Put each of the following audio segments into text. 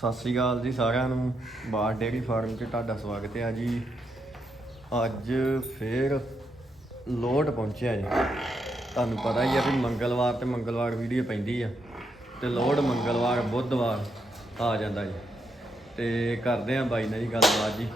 ਸਤਿ ਸ੍ਰੀ ਅਕਾਲ ਜੀ ਸਾਰਿਆਂ ਨੂੰ। ਬਾਰ ਡੇਅਰੀ ਫਾਰਮ 'ਤੇ ਤੁਹਾਡਾ ਸਵਾਗਤ ਹੈ ਜੀ। ਅੱਜ ਫੇਰ ਲੋਡ ਪਹੁੰਚਿਆ ਜੀ। ਤੁਹਾਨੂੰ ਪਤਾ ਹੀ ਆ ਵੀ ਮੰਗਲਵਾਰ ਤੇ ਮੰਗਲਵਾਰ ਵੀਡੀਓ ਪੈਂਦੀ ਆ ਤੇ ਲੋਡ ਮੰਗਲਵਾਰ ਬੁੱਧਵਾਰ ਆ ਜਾਂਦਾ ਜੀ। ਤੇ ਕਰਦੇ ਆ ਬਾਈ ਨਾਲ ਜੀ ਗੱਲਬਾਤ ਜੀ।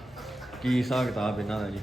ਕੀ ਹਿਸਾਬ ਕਿਤਾਬ ਇਹਨਾਂ ਦਾ ਜੀ?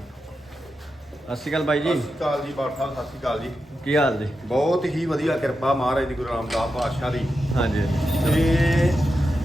ਸਤਿ ਸ਼੍ਰੀ ਅਕਾਲ ਬਾਈ ਸਤਿ ਜੀ ਸ਼੍ਰੀ ਅਕਾਲ ਜੀ ਬਾਠਾ ਸਾਹਿਬ ਸਤਿ ਸ਼੍ਰੀ ਅਕਾਲ ਜੀ। ਕੀ ਹਾਲ ਜੀ? ਬਹੁਤ ਹੀ ਵਧੀਆ ਕਿਰਪਾ ਮਹਾਰਾਜ ਦੀ ਗੁਰੂ ਰਾਮਦਾਸ ਪਾਤਸ਼ਾਹ ਦੀ। ਹਾਂਜੀ। ਤੇ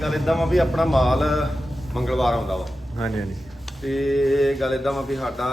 ਗੱਲ ਇਦਾਂ ਵਾ ਵੀ ਆਪਣਾ ਮਾਲ ਮੰਗਲਵਾਰ ਆਉਂਦਾ ਵਾ। ਹਾਂਜੀ ਹਾਂਜੀ। ਤੇ ਗੱਲ ਇਦਾਂ ਵਾ ਵੀ ਸਾਡਾ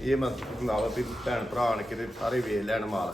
ਇਹ ਮਤਲਬ ਹੁੰਦਾ ਵਾ ਵੀ ਭੈਣ ਭਰਾ ਨੇ ਕਿਤੇ ਸਾਰੇ ਵੇਖ ਲੈਣ ਮਾਲ।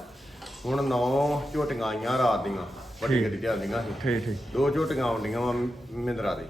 ਹੁਣ ਨੌ ਝੋਟੀਆਂ ਆਈਆਂ ਰਾਤ ਦੀਆਂ ਵੱਡੀ। ਗੱਡੀ ਤੇ ਆਉਂਦੀਆਂ ਸੀ। ਠੀਕ ਠੀਕ। ਦੋ ਝੋਟੀਆਂ ਆਉਂਦੀਆਂ ਵਾ ਮਹਿੰਦਰਾ ਦੀ।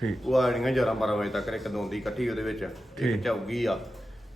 ਠੀਕ। ਉਹ ਆ ਜਾਣੀਆਂ 11 12 ਵਜੇ ਤੱਕ ਇੱਕ ਦੋਂਦੀ ਇਕੱਠੀ ਉਹਦੇ ਵਿੱਚ ਠੀਕ। ਇੱਕ ਚੌਗੀ ਆ।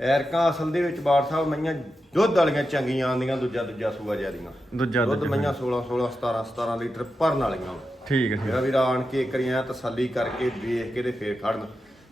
ਐਰਕਾਂ ਅਸਲ ਦੇ ਵਿੱਚ ਬਾੜ ਸਾਹਿਬ ਮਈਆਂ ਦੁੱਧ ਵਾਲੀਆਂ ਚੰਗੀਆਂ ਆਂਦੀਆਂ ਦੂਜਾ ਦੂਜਾ ਸੂਆ ਜਿਆਦੀਆਂ ਦੂਜਾ ਦੁੱਧ। ਮਈਆਂ 16 16 17 17 ਲੀਟਰ ਭਰਨ ਵਾਲੀਆਂ ਠੀਕ ਹੈ ਠੀਕ ਮੇਰਾ ਵੀਰ ਆਣ ਕੇ ਇੱਕ ਵਾਰੀ ਐਂ ਤਸੱਲੀ ਕਰਕੇ ਵੇਖ ਕੇ ਤੇ ਫੇਰ ਖੜਨ।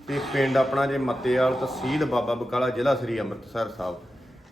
ਤੇ ਪਿੰਡ ਆਪਣਾ ਜੇ ਮੱਤੇਵਾਲ ਤਹਿਸੀਲ ਬਾਬਾ ਬਕਾਲਾ ਜ਼ਿਲ੍ਹਾ ਸ੍ਰੀ ਅੰਮ੍ਰਿਤਸਰ ਸਾਹਿਬ।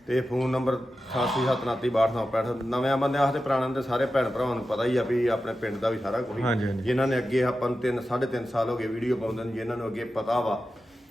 ਤੇ ਫੋਨ ਨੰਬਰ 8879626965 ਨਵਿਆਂ ਬੰਦਿਆਂ ਵਾਸਤੇ ਪੁਰਾਣਿਆਂ ਦੇ ਸਾਰੇ ਭੈਣ ਭਰਾਵਾਂ ਨੂੰ ਪਤਾ ਹੀ ਆ ਵੀ ਆਪਣੇ ਪਿੰਡ ਦਾ ਵੀ ਸਾਰਾ ਕੁਝ। ਹਾਂਜੀ, ਹਾਂਜੀ। ਜਿਨ੍ਹਾਂ ਨੇ ਅੱਗੇ ਆਪਾਂ ਨੂੰ ਤਿੰਨ ਸਾਢੇ ਤਿੰਨ ਸਾਲ ਹੋ ਗਏ ਵੀਡੀਓ ਪਾਉਂਦੇ ਨੇ ਜਿਨ੍ਹਾਂ ਨੂੰ ਅੱਗੇ ਪਤਾ ਵਾ।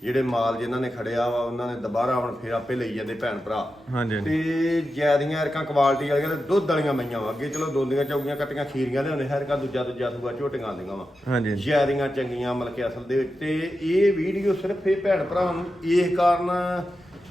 ਜਿਹੜੇ ਮਾਲ ਜਿਨ੍ਹਾਂ ਨੇ ਖੜਿਆ ਵਾ ਉਹਨਾਂ ਨੇ ਦੁਬਾਰਾ ਹੁਣ ਫੇਰ ਆਪੇ ਲਈ ਜਾਂਦੇ ਭੈਣ ਭਰਾ। ਹਾਂਜੀ ਹਾਂਜੀ। ਤੇ ਜਿਆਦੀਆਂ ਅਰਕਾਂ ਕੁਆਲਿਟੀ ਵਾਲੀਆਂ ਤੇ ਦੁੱਧ ਵਾਲੀਆਂ ਮਈਆਂ ਵਾ। ਅੱਗੇ ਚਲੋ ਦੋਂਦੀਆਂ ਚੌਗੀਆਂ ਕੱਟੀਆਂ ਖੀਰੀਆਂ ਲਿਆਉਂਦੇ ਹਰਕਾਂ ਦੂਜਾ ਦੂਜਾ ਸੂਆ ਝੋਟੀਆਂ ਆਉਂਦੀਆਂ ਵਾ। ਹਾਂਜੀ। ਜਿਆਦੀਆਂ ਚੰਗੀਆਂ ਮਤਲਬ ਕਿ ਅਸਲ ਦੇ ਵਿੱਚ। ਤੇ ਇਹ ਵੀਡੀਓ ਸਿਰਫ ਇਹ ਭੈਣ ਭਰਾ ਨੂੰ ਇਸ ਕਾਰਨ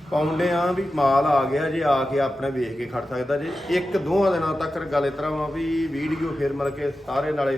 ਪਾਉਂਦੇ ਆ ਵੀ ਮਾਲ ਆ ਗਿਆ ਜੇ ਆ ਕੇ ਆਪਣੇ ਵੇਖ ਕੇ ਖੜ ਸਕਦਾ ਜੇ। ਇੱਕ ਦੋਹਾਂ ਦਿਨਾਂ ਤੱਕ ਗੱਲ ਇਸ ਤਰ੍ਹਾਂ ਵਾ ਵੀ ਵੀਡੀਓ ਫਿਰ ਮਤਲਬ ਕਿ ਸਾਰੇ ਨਾਲੇ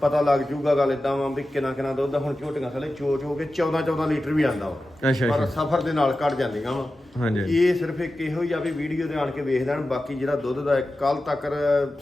ਪਤਾ ਲੱਗ ਜੂਗਾ ਗੱਲ ਇਦਾਂ ਵਾ ਵੀ ਕਿੰਨਾ ਕਿੰਨਾ ਦੁੱਧ ਹੁਣ ਝੋਟੀਆਂ ਥਲੇ ਚੋ ਚੋ ਕੇ 14 14 ਲੀਟਰ ਵੀ ਆਂਦਾ ਵਾ। ਅੱਛਾ ਪਰ ਸਫਰ ਦੇ ਨਾਲ ਕੱਢ ਜਾਂਦੀਆਂ ਵਾ। ਹਾਂਜੀ ਇਹ ਸਿਰਫ ਇੱਕ ਇਹੋ ਹੀ ਆ ਵੀ ਵੀਡੀਓ ਦੇ ਆਣ ਕੇ ਵੇਖ ਲੈਣ ਬਾਕੀ ਜਿਹੜਾ ਦੁੱਧ ਦਾ ਕੱਲ ਤੱਕ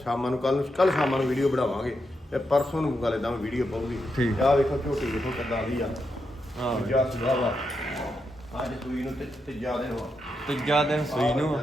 ਸ਼ਾਮਾਂ ਨੂੰ ਕੱਲ ਕੱਲ ਸ਼ਾਮਾਂ ਨੂੰ ਵੀਡੀਓ ਬਣਾਵਾਂਗੇ। ਤੇ ਪਰਸੋਂ ਨੂੰ ਗੱਲ ਇਦਾਂ ਵੀਡੀਓ ਪਾਉਗੀ ਠੀਕ। ਆਹ ਵੇਖੋ ਝੋਟੀ ਵੇਖੋ ਕਿੱਦਾਂ ਦੀ ਆ। ਹਾਂ। ਦੂਜਾ ਸੁਭਾ ਵਾ। ਅੱਜ ਸੂਈ ਨੂੰ ਤੇ ਤੀਜਾ ਦਿਨ ਵਾ। ਤੀਜਾ ਦਿਨ ਸੂਈ ਨੂੰ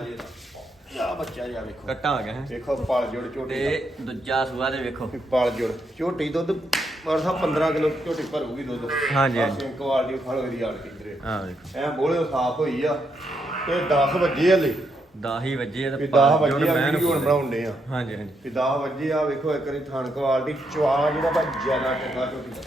ਆ। ਬੱਚਾ ਜਿਹਾ ਵੇਖੋ। ਕੱਟਾ ਆ ਗਿਆ ਹੈ। ਵੇਖੋ ਪਲ ਜੋੜ ਝੋਟੀ ਦਾ। ਤੇ ਦੂਜਾ ਸੂਆ ਦੇ ਵੇਖੋ। ਵੀ ਪਲ ਜੋੜ। ਝੋਟੀ ਦੁੱਧ ਪਰ ਸਾਹਿਬ 15 ਕਿਲੋ ਝੋਟੀ ਭਰੂਗੀ ਦੁੱਧ। ਹਾਂਜੀ, ਹਾਂਜੀ। ਕੁਆਲਿਟੀ ਫੜ ਹੋਈ ਦੀ ਆੜ ਕੇ ਵੀਰੇ ਆ ਵੇਖੋ। ਐ ਬੋਲੇ ਸਾਫ਼ ਹੋਈ ਆ। ਤੇ 10 ਵਜੇ ਹਲੇ। 10 ਹੀ ਵਜੇ ਤੇ ਵੀ 10 ਪੰਜ ਵਜੇ ਆ ਮੈਂ ਵੀਡੀਓ ਹੁਣ ਬਣਾਉਂਦੇ ਆ। ਹਾਂਜੀ ਹਾਂਜੀ। ਵੀ 10 ਵਜੇ ਆ ਵੇਖੋ ਇੱਕ ਵਾਰੀ ਥਣ ਕੁਆਲਿਟੀ ਚਵਾ ਜਿਹੜਾ ਬਾ ਜ਼ਿਆਦਾ ਚੰਗਾ ਝੋਟੀ ਦਾ।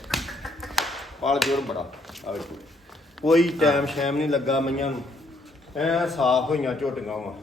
ਪਾਲ ਬੜਾ। ਆ ਵੇਖੋ। ਕੋਈ ਟਾਈਮ ਸ਼ੈਮ ਨਹੀਂ ਲੱਗਾ ਮਈਆਂ ਨੂੰ। ਐ ਸਾਫ਼ ਹੋਈਆਂ ਝੋਟੀਆਂ ਵਾ।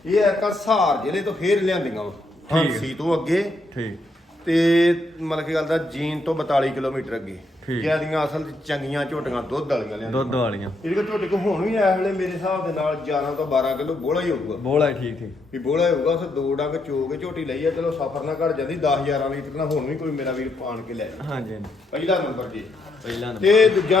ਇਹ ਇੱਕ ਸਹਾਰ ਜ਼ਿਲ੍ਹੇ ਤੋਂ ਫੇਰ ਲਿਆਂਦੀਆਂ ਵਾ। ਠੀਕ ਹੈ। ਹਾਂਸੀ ਤੋਂ ਅੱਗੇ ਠੀਕ। ਤੇ ਮਤਲਬ ਕੀ ਗੱਲ ਦਾ ਜੀਨ ਤੋਂ 42 ਕਿਲੋਮੀਟਰ ਅੱਗੇ। ਠੀਕ। ਜਿਆਦੀਆਂ ਅਸਲ ਚ ਚੰਗੀਆਂ ਝੋਟੀਆਂ ਦੁੱਧ ਵਾਲੀਆਂ ਲਿਆਂਦੀਆਂ। ਦੁੱਧ ਵਾਲੀਆਂ। ਇਹਦੇ ਕੋਲ ਝੋਟੀ ਕੋ ਹੁਣ ਵੀ ਇਸ ਵੇਲੇ ਮੇਰੇ ਹਿਸਾਬ ਦੇ ਨਾਲ 11 ਤੋਂ 12 ਕਿਲੋ ਬੋਲਾ ਹੀ ਹੋਊਗਾ। ਬੋਲਾ ਠੀਕ ਠੀਕ। ਵੀ ਬੋਲਾ ਹੋਊਗਾ ਉਸ ਦੋ ਡੰਗ ਚੋ ਕੇ ਝੋਟੀ ਲਈ ਆ ਚਲੋ ਸਫਰ ਨਾ ਘਟ ਜਾਂਦੀ 10 11 ਲੀਟਰ ਨਾਲ ਹੁਣ ਵੀ ਕੋਈ ਮੇਰਾ ਵੀਰ ਪਾਣ ਕੇ ਲੈ ਜਾ ਹਾਂਜੀ ਹਾਂਜੀ। ਪਹਿਲਾ ਨੰਬਰ ਜੀ। ਪਹਿਲਾ ਨੰਬਰ। ਤੇ ਦੂਜਾ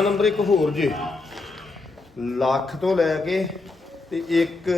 ਨੰਬਰ ਇੱਕ ਹੋਰ ਜੀ। ਲੱਖ ਤੋਂ ਲੈ ਕੇ ਤੇ ਇੱਕ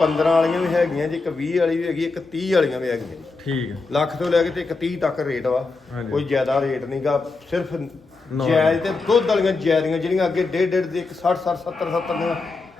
15 ਵਾਲੀਆਂ ਵੀ ਹੈਗੀਆਂ ਜੀ ਇੱਕ 20 ਵਾਲੀ ਵੀ ਹੈਗੀ ਇੱਕ 30 ਵਾਲੀਆਂ ਵੀ ਹੈਗੀਆਂ ਜੀ। ਠੀਕ ਹੈ ਲੱਖ ਤੋਂ ਲੈ ਕੇ ਤੇ ਇੱਕ 30 ਤੱਕ ਰੇਟ ਵਾ। ਹਾਂਜੀ। ਕੋਈ ਜ਼ਿਆਦਾ ਰੇਟ ਨਹੀਂਗਾ ਸਿਰਫ ਜਾਇਜ਼ ਤੇ ਦੁੱਧ ਵਾਲੀਆਂ ਜਾਇਦੀਆਂ ਜਿਹੜੀਆਂ ਅੱਗੇ 1.5 1.5 ਦੇ 60 60 70 70 ਦੀਆਂ।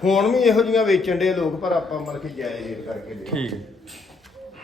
ਹੁਣ ਵੀ ਇਹੋ ਜਿਹੀਆਂ ਵੇਚਣ ਦੇ ਲੋਕ ਪਰ ਆਪਾਂ ਮਤਲਬ ਕਿ ਜਾਇਜ਼ ਰੇਟ ਕਰਕੇ ਦੇ ਠੀਕ ਹੈ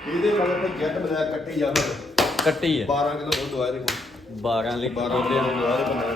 ਇਹਦੇ ਮਗਰ ਤੇ ਜੱਟ ਬਲੈਕ ਕੱਟੀ ਜਾਂਦਾ ਕੱਟੀ ਹੈ 12 ਕਿਲੋ ਦੁੱਧ ਆਇਆ ਦੇਖੋ। 12 ਲੀਟਰ 12 ਦੁੱਧ ਕਿਲੋ। ਦੁੱਧ ਆਇਆ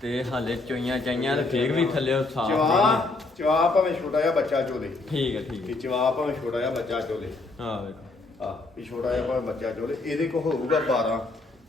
ਤੇ ਹਾਲੇ ਚੋਈਆਂ ਚਾਈਆਂ ਤੇ ਫੇਰ ਵੀ ਥੱਲੇ ਸਾਫ਼ ਚਵਾ ਚਵਾ ਭਾਵੇਂ ਛੋਟਾ ਜਿਹਾ ਬੱਚਾ ਚੋਲੇ। ਠੀਕ ਹੈ ਠੀਕ ਕਿ ਹੈ ਚਵਾ ਭਾਵੇਂ ਛੋਟਾ ਜਿਹਾ ਬੱਚਾ ਚੋਲੇ। ਆ ਵੇਖੋ। ਆ ਵੀ ਛੋਟਾ ਜਿਹਾ ਭਾਵੇਂ ਬੱਚਾ ਚੋਲੇ ਇਹਦੇ ਕੋ ਹੋਊਗਾ 12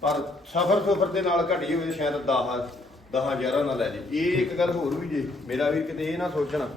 ਪਰ ਸਫਰ ਸਫਰ ਦੇ ਨਾਲ ਘਟੀ ਹੋਵੇ ਸ਼ਾਇਦ 10 10 11 ਨਾ ਲੈ ਜੇ। ਇਹ ਇੱਕ ਗੱਲ ਹੋਰ ਵੀ ਜੇ ਮੇਰਾ ਵੀ ਕਿਤੇ ਇਹ ਨਾ ਸੋਚਣਾ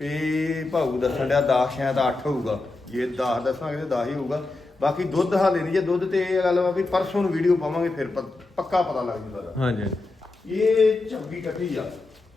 ਵੀ ਭਾਊ ਦੱਸਣ ਡਿਆ 10 ਸ਼ਾਇਦ 8 ਹੋਊਗਾ। ਜੇ 10 ਦੱਸਾਂਗੇ ਤੇ 10 ਹੀ ਹੋਊਗਾ। ਬਾਕੀ ਦੁੱਧ ਹਾਲੇ ਨਹੀਂ ਜੇ ਦੁੱਧ ਤੇ ਇਹ ਗੱਲ ਵਾ ਵੀ ਪਰਸੋਂ ਨੂੰ ਵੀਡੀਓ ਪਾਵਾਂਗੇ ਫਿਰ ਪ- ਪੱਕਾ ਪਤਾ ਲੱਗ ਜੂਗਾ। ਹਾਂਜੀ ਹਾਂਜੀ। ਇਹ ਚੰਗੀ ਕੱਟੀ ਆ।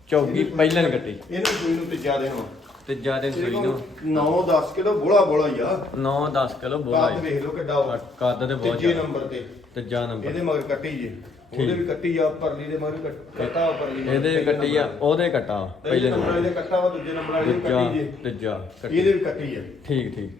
ਚੌਗੀ ਪਹਿਲਾਂ ਕੱਟੀ ਇਹਨੂੰ ਕੋਈ ਨੂੰ ਤੇ ਜ਼ਿਆਦਾ ਹੋਣਾ ਤੀਜਾ ਦਿਨ ਸੂਈ ਨੂੰ 9-10 ਕਿਲੋ ਬੋਲਾ ਬੋਲਾ ਹੀ ਆ। 9 10 ਕਿਲੋ ਬੋਲਾ ਕੱਦ। ਵੇਖ ਲਓ ਕਿੱਡਾ ਵਾ। ਕੱਦ ਤੇ ਬਹੁਤ ਤੀਜੇ ਜ਼ਿਆਦਾ। ਨੰਬਰ ਤੇ। ਤੀਜਾ ਨੰਬਰ। ਇਹਦੇ ਮਗਰ ਕੱਟੀ ਜੇ। ਉਹਦੇ ਵੀ ਕੱਟੀ ਆ ਪਰਲੀ ਦੇ ਮਗਰ ਕੱਟ- ਕੱਟਾ ਵਾ ਪਰਲੀ ਮਗਰ, ਇਹਦੇ ਪਹਿਲੇ ਕੱਟੀ ਆ ਨੰਬਰ। ਉਹਦੇ ਕੱਟਾ ਪਹਿਲੇ ਪਹਿਲੇ ਨੰਬਰ ਨੰਬਰ। ਕੱਟਾ ਵਾ ਦੂਜੇ ਨੰਬਰ ਵਾਲੇ ਦੀ ਤੀਜਾ ਕੱਟੀ ਜੇ। ਤੀਜਾ ਕੱਟੀ। ਇਹਦੇ ਵੀ ਕੱਟੀ ਆ। ਠੀਕ ਠੀਕ।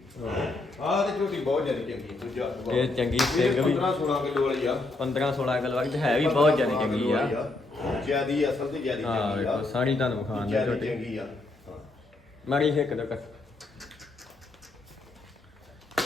ਆਹ ਤੇ ਝੋਟੀ ਬਹੁਤ ਜ਼ਿਆਦਾ ਚੰਗੀ ਆ, ਦੂਜਾ। ਇਹ ਚੰਗੀ ਸਿੰਘ ਵੀ। 15-16 ਕਿਲੋ ਵਾਲੀ ਆ। 15 16 ਕਿਲੋ ਵਾਲੀ ਤੇ ਹੈ ਵੀ ਬਹੁਤ ਜ਼ਿਆਦਾ ਚੰਗੀ ਆ। ਜਿਆਦੀ ਅਸਲ ਤੇ ਜਿਆਦੀ ਹਾਂ ਚੰਗੀ ਆ। ਵੇਖੋ ਤੁਹਾਨੂੰ ਵਿਖਾਣ ਦੇ ਜਿਆਦੀ ਝੋਟੀ ਚੰਗੀ ਆ। ਹਾਂ। ਮਾਰੀ ਇੱਕ ਦੋ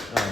ਹਾਂ।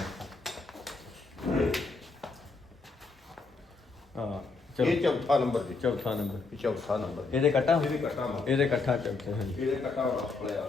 ਹਾਂ। ਚਲੋ। ਇਹ ਚੌਥਾ ਨੰਬਰ ਜੀ। ਚੌਥਾ ਨੰਬਰ। ਇਹ ਚੌਥਾ ਨੰਬਰ ਇਹਦੇ ਕੱਟਾ? ਇਹਦੇ ਕੱਟਾ ਮਾ ਇਹਦੇ ਕੱਟਾ ਚੌਥੇ ਹਾਂਜੀ। ਇਹਦੇ ਕੱਟਾ ਰਸ ਪਲਿਆ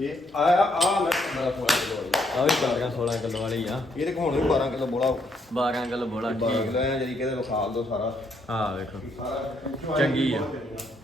ਇਹ ਆਇਆ ਆ ਮੈਂ ਮੇਰਾ ਥੋੜਾ ਕਿਲੋ ਆ ਵੀ 15 16 ਕਿਲੋ ਵਾਲੀ ਆ। ਇਹਦੇ ਕੋਲ ਵੀ 12 ਕਿਲੋ ਬੋਲਾ 12 ਕਿਲੋ ਬੋਲਾ 12 ਠੀਕ ਕਿਲੋ ਆ ਜਿਹੜੀ ਕਿਹਦੇ ਵਿਖਾਲ ਦੋ ਸਾਰਾ। ਆ ਵੇਖੋ। ਸਾਰਾ ਚੰਗੀ ਆ।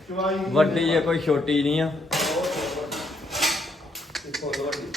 ਚਵਾਈ ਵੱਡੀ ਆ ਕੋਈ ਛੋਟੀ ਨਹੀਂ ਆ। ਫੁੱਲ ਵੱਡੀ।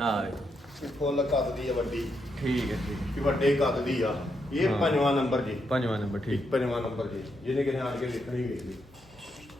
ਆ ਵੇਖੋ। ਇਹ ਫੁੱਲ ਕੱਦ ਦੀ ਆ ਵੱਡੀ। ਠੀਕ ਹੈ ਠੀਕ ਇਹ ਵੱਡੇ ਕੱਦ ਦੀ ਆ। ਇਹ। ਪੰਜਵਾਂ ਨੰਬਰ ਜੀ। ਪੰਜਵਾਂ ਨੰਬਰ ਠੀਕ। ਪੰਜਵਾਂ ਨੰਬਰ ਜੀ ਜਿਹਨੇ ਕਿਨੇ ਆਣ ਕੇ ਦੇਖਣੀ ਵੇਖਣੀ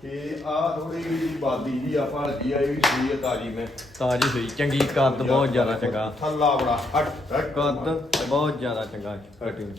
ਤੇ ਆ ਥੋੜੀ ਜਿਹੀ ਬਾਦੀ ਜੀ ਆ ਭਾਲਦੀ ਆ ਇਹ ਵੀ ਸੂਈ ਆ ਤਾਜੀ ਮੈਂ। ਤਾਜੀ ਹੋਈ ਚੰਗੀ ਕੱਦ ਬਹੁਤ ਜ਼ਿਆਦਾ ਚੰਗਾ। ਥੱਲਾ ਬੜਾ ਹਟ ਕੱਦ ਬਹੁਤ ਜ਼ਿਆਦਾ ਚੰਗਾ ਕਟਿੰਗ।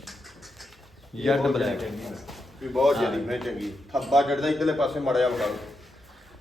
ਜੈਡ ਬਲੈਕ ਵੀ ਬਹੁਤ ਜਲਦੀ ਮੈਂ ਚੰਗੀ। ਥੱਬਾ ਚੜਦਾ ਇਧਰਲੇ ਪਾਸੇ ਮੜਿਆ ਬੜਾ।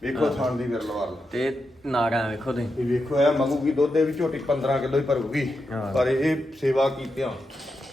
ਵੇਖੋ ਥਾਣ ਦੀ ਵਿਰਲਵਾਲ ਤੇ ਨਾਗਾ ਵੇਖੋ ਤੁਸੀਂ। ਇਹ ਵੇਖੋ ਇਹ ਮੰਗੂਗੀ ਦੁੱਧ ਦੇ ਵੀ ਝੋਟੀ 15 ਕਿਲੋ ਹੀ ਭਰੂਗੀ। ਪਰ ਇਹ ਸੇਵਾ ਕੀਤਿਆਂ।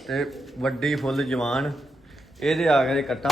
ਤੇ ਵੱਡੀ ਫੁੱਲ ਜਵਾਨ ਇਹਦੇ ਆ ਗਏ ਕੱਟਾ।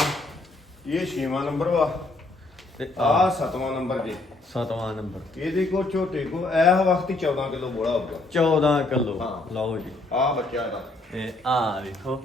ਇਹ 6ਵਾਂ ਨੰਬਰ ਵਾ। ਤੇ ਆ ਆ 7ਵਾਂ ਨੰਬਰ ਜੀ। ਸਤਵਾਂ ਨੰਬਰ। ਇਹਦੇ ਕੋ ਝੋਟੇ ਕੋ ਇਹ ਵਕਤ ਹੀ 14 ਕਿਲੋ ਬੋਲਾ ਹੋਊਗਾ। 14 ਕਿਲੋ। ਹਾਂ। ਲਓ ਜੀ। ਆ ਬੱਚਾ ਇਹਦਾ ਤੇ ਆ ਵੇਖੋ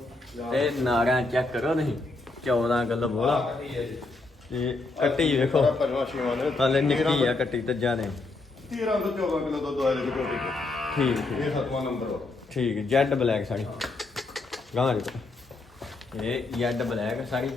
ਤੇ ਨਾਗਾ ਚੈੱਕ ਕਰੋ ਨਹੀਂ 14 ਕਿਲੋ ਬੋਲਾ। ਆਹ ਕੱਟੀ ਹੈ ਜੀ। ਤੇ ਕੱਟੀ ਵੇਖੋ। ਹਾਲੇ ਨਿੱਕੀ ਆ ਕੱਟੀ ਤੇ ਜਾਣੇ 13 ਤੋਂ 14 ਕਿਲੋ ਦੁੱਧ ਆਇਆ ਜੀ ਝੋਟੀ ਕੋ ਠੀਕ। ਇਹ ਸੱਤਵਾਂ ਨੰਬਰ ਵਾ। ਠੀਕ ਜੈਡ ਬਲੈਕ ਸਾੜੀ। ਗਾਂ ਇਹ ਜੈਡ ਬਲੈਕ ਸਾੜੀ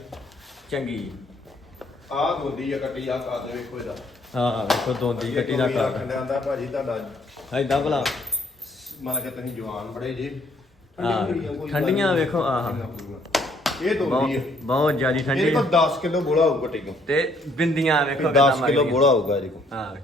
ਚੰਗੀ। ਆ ਗੋਦੀ ਆ ਕੱਟੀ ਆ ਕਾਦ ਵੇਖੋ ਇਹਦਾ। ਹਾਂ ਵੇਖੋ ਦੋਂਦੀ ਕੱਟੀ ਦਾ ਕਾਟ ਆਂਦਾ ਭਾਜੀ ਤੁਹਾਡਾ। ਐਦਾਂ ਭਲਾ। ਮਨ ਕੇ ਤੁਸੀਂ ਜਵਾਨ ਬੜੇ ਜੀ। ਹਾਂ, ਠੰਡੀਆਂ ਵੇਖੋ, ਆਹ। ਇਹ ਦੋਦੀ ਬਹੁਤ ਹੈ ਬਹੁਤ ਜ਼ਿਆਦੀ ਠੰਡੀ। ਇਹਦੇ ਕੋਲ 10 ਕਿਲੋ ਬੋਲਾ ਹੋਊਗਾ ਟਿਕੋ। ਤੇ ਬਿੰਦੀਆਂ ਵੇਖੋ 10 ਕਿਲੋ ਬੋਲਾ ਹੋਊਗਾ ਇਹਦੇ ਕੋਲ। ਹਾਂ।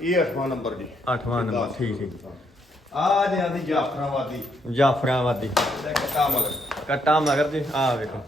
ਇਹ 8ਵਾਂ ਨੰਬਰ ਜੀ। ਅੱਠਵਾਂ ਨੰਬਰ ਠੀਕ ਠੀਕ ਆ ਜੇ ਆਦੀ ਜਾਫਰਾਬਾਦੀ। ਜਾਫਰਾਬਾਦੀ। ਇਹਦਾ ਕੱਟਾ ਮਗਰ। ਕੱਟਾ ਮਗਰ ਜੀ ਆ ਵੇਖੋ।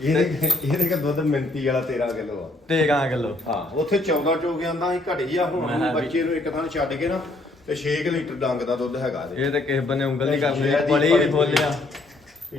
ਇਹਦੇ ਇਹਦੇ ਕਾ ਦੁੱਧ ਮਿੰਤੀ ਵਾਲਾ 13 ਕਿਲੋ ਆ। 13 ਕਿਲੋ। ਹਾਂ ਉੱਥੇ 14 ਚੋ ਗਿਆ ਸੀ ਘਟੀ ਆ ਹੁਣ ਬੱਚੇ ਨੂੰ ਇੱਕ ਥਾਂ ਛੱਡ ਕੇ ਨਾ ਤੇ 6 ਲੀਟਰ ਡੰਗ ਦਾ ਦੁੱਧ ਹੈਗਾ ਇਹ ਤੇ ਕਿਸੇ ਬੰਨੇ ਉਂਗਲ ਨਹੀਂ ਕਰਨੀ ਪਲੀ ਵੀ ਫੋਲਿਆ।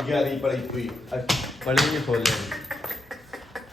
ਜਿਆਦੀ ਪਲੀ ਹੋਈ। ਪਲੀ ਵੀ ਫੋਲਿਆ।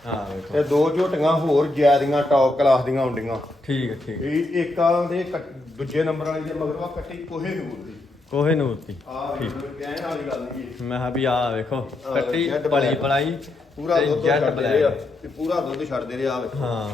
ਹਾਂ ਵੇਖੋ ਤੇ ਦੋ ਝੋਟੀਆਂ ਹੋਰ ਜਿਆਦੀਆਂ ਟੌਪ ਕਲਾਸ ਦੀਆਂ ਹੁੰਦੀਆਂ। ਠੀਕ ਹੈ ਠੀਕ ਹੈ। ਇਹ ਏਕਾਂ ਦੇ ਕੱਟ- ਦੂਜੇ ਨੰਬਰ ਵਾਲੀ ਦੇ ਮਗਰਵਾ ਕੱਟੀ ਕੋਹੇ ਨੂਰ ਦੀ। ਕੋਹੇ ਨੂੰ ਉੱਤੀ ਆ ਠੀਕ। ਕਹਿਣ ਵਾਲੀ ਗੱਲ ਨਹੀਂ ਇਹ। ਮੈਂ ਕਿਹਾ ਵੀ ਆ ਵੇਖੋ ਆਹ ਕੱਟੀ ਜੈਡ ਪਲੀ ਬਲੈਕ। ਪਲਾਈ ਪੂਰਾ ਤੇ ਦੁੱਧ ਜੈਡ ਛੱਡਦੇ ਰਹੇ ਆ ਬਲੈਕ ਤੇ ਪੂਰਾ ਦੁੱਧ ਛੱਡਦੇ ਰਹੇ ਆ ਵੇਖੋ। ਹਾਂ।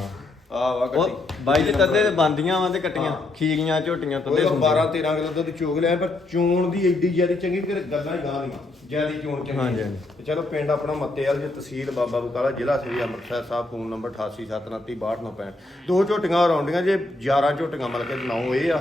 ਆ ਵਾ ਉਹ ਕੱਟੀ ਬਾਈ ਦੇ ਤੱਦੇ ਤੇ ਬੰਦੀਆਂ ਵਾਂ ਤੇ ਕੱਟੀਆਂ ਹਾਂ। ਖੀਰੀਆਂ ਝੋਟੀਆਂ ਤੱਦੇ ਹੁੰਦੀਆਂ 12 13 ਕਿਲੋ ਦੁੱਧ ਚੋਗ ਲਿਆ ਪਰ ਚੋਣ ਦੀ ਐਡੀ ਜਿਆਦੀ ਚੰਗੀ ਕਿ ਗੱਲਾਂ ਹੀ ਗਾਂ ਦੀਆਂ। ਜਿਆਦੀ ਚੋਣ ਚੰਗੀ ਹਾਂਜੀ, ਹਾਂਜੀ। ਤੇ ਚਲੋ ਪਿੰਡ ਆਪਣਾ ਮੱਤੇਵਾਲ ਜੀ ਤਹਿਸੀਲ ਬਾਬਾ ਬਕਾਲਾ ਜ਼ਿਲ੍ਹਾ ਸ੍ਰੀ ਅੰਮ੍ਰਿਤਸਰ ਸਾਹਿਬ ਫੋਨ ਨੰਬਰ 8879362965 ਦੋ ਝੋਟੀਆਂ ਰੌਂਡੀਆਂ ਜੇ 11 ਝੋਟੀਆਂ ਮਤਲਬ ਕਿ 9 ਇਹ ਆ।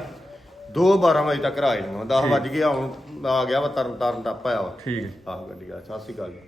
ਦੋ 12 ਵਜੇ ਤੱਕ ਆ ਜਾਣੀਆਂ 10 ਵੱਜ ਗਏ ਹੁਣ ਆ ਗਿਆ ਵਾ ਤਰਨ ਤਾਰਨ ਟੱਪ ਆਇਆ ਵਾ। ਠੀਕ। ਹੈ ਆਹ ਗੱਡੀ ਆ। ਸਤਿ ਸ਼੍ਰੀ ਅਕਾਲ ਜੀ।